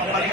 Okay,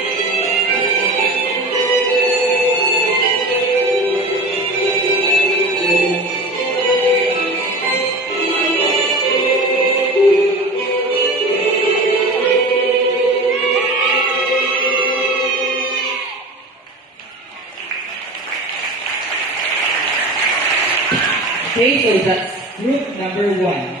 so that's group number one.